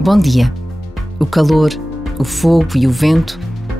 Bom dia. O calor, o fogo e o vento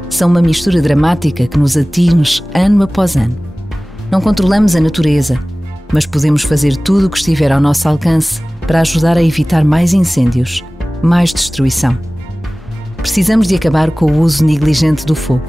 são uma mistura dramática que nos atinge ano após ano. Não controlamos a natureza, mas podemos fazer tudo o que estiver ao nosso alcance para ajudar a evitar mais incêndios, mais destruição. Precisamos de acabar com o uso negligente do fogo.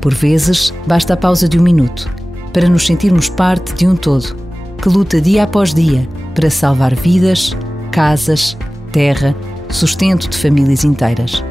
Por vezes, basta a pausa de um minuto para nos sentirmos parte de um todo que luta dia após dia para salvar vidas, casas, terra, sustento de famílias inteiras.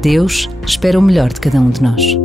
Deus espera o melhor de cada um de nós.